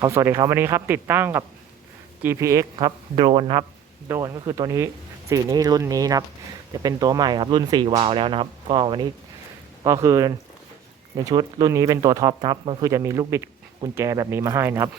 ครับสวัสดีครับวันนี้ครับติดตั้งกับ GPX ครับโดรนครับโดรนก็คือตัวนี้สีนี้รุ่นนี้นะครับ จะเป็นตัวใหม่ครับรุ่น4วาล์วแล้วนะครับ ก็วันนี้ก็คือในชุดรุ่นนี้เป็นตัวท็อปนะครับก็คือจะมีลูกบิดกุญแจแบบนี้มาให้นะครับ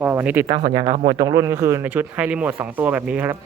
ก็วันนี้ติดตั้งสัญญาณการขโมยตรงรุ่นก็คือในชุดให้รีโมทสองตัวแบบนี้ครับ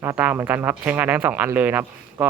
หน้าตาเหมือนกันครับ ใช้งานได้ทั้งสองอันเลยนะครับ ก็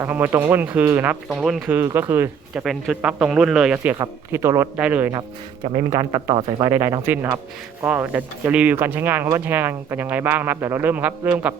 การขโมยตรงรุ่นคือนะครับ ตรงรุ่นคือก็คือจะเป็นชุดปลั๊กตรงรุ่นเลยจะเสียบครับที่ตัวรถได้เลยนะครับ จะไม่มีการตัดต่อสายไฟใดๆทั้งสิ้นนะครับ ก็เดี๋ยวจะรีวิวการใช้งานครับว่าใช้งานกันยังไงบ้างนะครับเดี๋ยวเราเริ่มครับ เริ่มกับ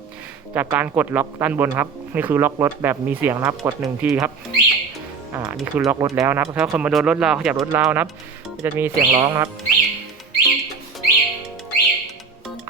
จากการกดล็อกด้านบนครับ นี่คือล็อกรถแบบมีเสียงนะครับ กดหนึ่งทีครับอ่านี่คือล็อกรถแล้วนะครับถ้าคนมาโดนรถเราขยับรถเรานะครับจะมีเสียงร้องนะครับ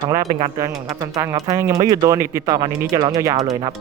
ครั้งแรกเป็นการเตือนก่อนครับสั้นๆครับถ้ายังไม่หยุดโดนอีกติดต่อกันในนี้จะร้องยาวๆเลยนะครับ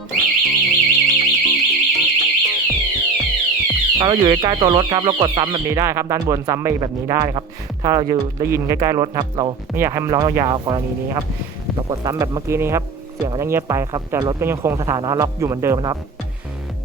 ถ้าเราอยู่ใกล้ๆตัวรถครับเรากดซ้ำแบบนี้ได้ครับ ด้านบนซ้ำไปแบบนี้ได้ครับ ถ้าเราอยู่ได้ยินใกล้ๆรถครับ เราไม่อยากให้มันร้องยาวๆกรณีนี้ครับ เรากดซ้ำแบบเมื่อกี้นี้ครับ เสียงมันจะเงียบไปครับ แต่รถก็ยังคงสถานะล็อกอยู่เหมือนเดิมนะครับ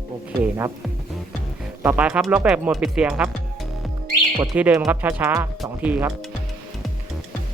โอเคนะครับ ต่อไปครับล็อกแบบโหมดปิดเสียงครับ กดที่เดิมครับช้าๆสองทีครับ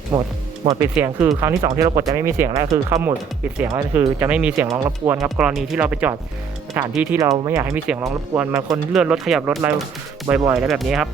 โหมดโหมดปิดเสียงคือครั้งที่สองที่เรากดจะไม่มีเสียงแล้วคือเข้าโหมดปิดเสียงแล้วคือจะไม่มีเสียงร้องรบกวนครับกรณีที่เราไปจอด สถานที่ที่เราไม่อยากให้มีเสียงร้องรบกวนบางคนเลื่อนรถขยับรถอะไรบ่อยๆแล้วแบบนี้ครับ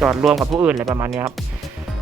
จอดรวมกับผู้อื่นอะไรประมาณนี้ครับ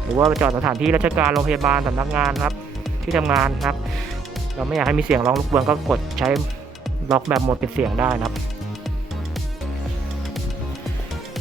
หรือว่าจอดสถานที่ราชการโรงพยาบาลสำนักงานครับ ที่ทำงานครับ เราไม่อยากให้มีเสียงร้องรบกวนก็กดใช้ล็อกแบบหมดเปิดเสียงได้นะครับ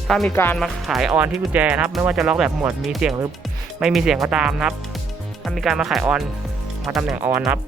ถ้ามีการมาขายออนที่กุญแจนะครับ ไม่ว่าจะล็อกแบบหมดมีเสียงหรือไม่มีเสียงก็ตามนะครับ ถ้ามีการมาขายออนมาตำแหน่งออนนะครับ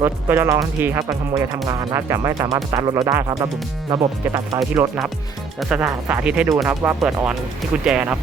รถก็จะร้องทันทีครับการขโมยจะทำงานนะครับจะไม่สามารถสตาร์ทรถเราได้ครับ ระบบระบบจะตัดไฟที่รถนะครับ แล้วสาสาธิตให้ดูนะครับว่าเปิดออนที่กุญแจนะครับ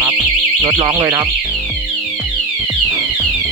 ครับรถร้องเลยนะครับ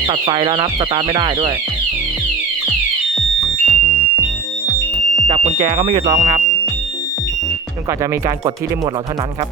ตัดไฟแล้วนะครับสตาร์ทไม่ได้ด้วย ดับกุญแจก็ไม่หยุดร้องนะครับจนกว่าจะมีการกดที่รีโมทเราเท่านั้นครับ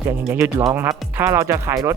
เสียงถึงจะหยุดร้องนะครับ ถ้าเราจะขายรถ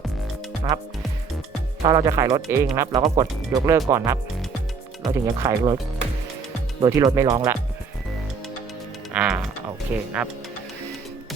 นะครับ ถ้าเราจะขายรถเองนะครับ เราก็กดยกเลิกก่อนครับ เราถึงจะขายรถ โดยที่รถไม่ร้องละอ่าโอเคนะครับ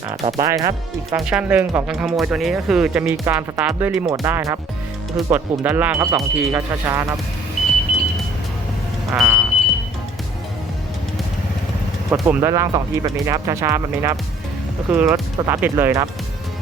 อ่าต่อไปครับอีกฟังก์ชันหนึ่งของการขโมยตัวนี้ก็คือจะมีการสตาร์ทด้วยรีโมทได้นะครับก็คือกดปุ่มด้านล่างครับสองทีครับช้าๆนะครับอ่ากดปุ่มด้านล่างสองทีแบบนี้นะครับช้าๆแบบนี้นะครับ ก็คือรถสตาร์ทติดเลยนะครับ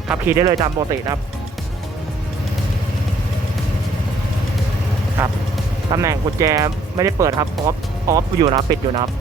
ขับขี่ได้เลยตามปกตินะครับ ตำแหน่งกุญแจไม่ได้เปิดครับออฟออฟอยู่นะปิดอยู่นะครับ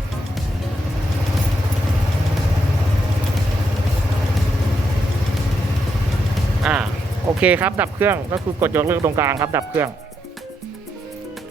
อ่าโอเคครับ ดับเครื่องก็คือกดยกเลิกตรงกลางครับ ดับเครื่อง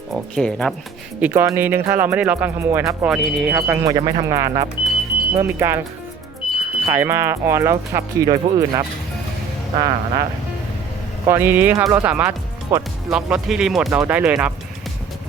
โอเคนะครับ อีกกรณีหนึ่งถ้าเราไม่ได้ล็อกการขโมยนะครับกรณีนี้ครับการขโมยจะไม่ทำงานครับ เมื่อมีการขายมาออนแล้วขับขี่โดยผู้อื่นครับ อ่านะกรณีนี้ครับเราสามารถกดล็อกรถที่รีโมทเราได้เลยนะครับ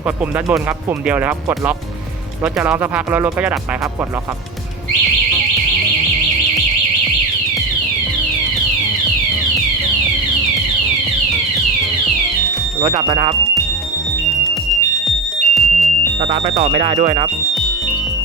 กดปุ่มด้านบนครับปุ่มเดียวเลยครับ กดล็อกรถจะร้องสักพักแล้วรถก็จะดับไปครับ กดล็อกครับ รถดับแล้วนะครับสตาร์ทไปต่อไม่ได้ด้วยนะครับ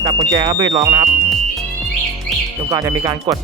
ดับกุญแจก็บีดร้องนะครับจนกว่าจะมีการกด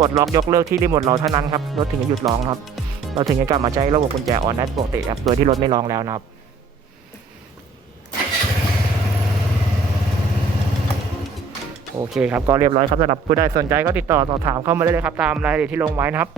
กดล็อกยกเลิกที่รีโมทเราเท่านั้นครับรถถึงจะหยุดร้องครับ เราถึงจะกลับมาใช้ระบบกุญแจออนได้ปกติครับโดยที่รถไม่ร้องแล้วนะครับ โอเคครับก็เรียบร้อยครับสำหรับผู้ใดสนใจก็ติดต่อสอบถามเข้ามาได้เลยครับตามรายละเอียดที่ลงไว้นะครับ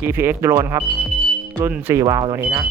GPX drone ครับ รุ่น 4 วาล์วตัวนี้นะ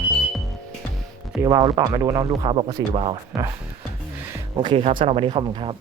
4 วาล์วหรือเปล่าไม่รู้นะลูกค้าบอกว่า 4 วาล์วนะโอเคครับสำหรับวันนี้ขอบคุณครับ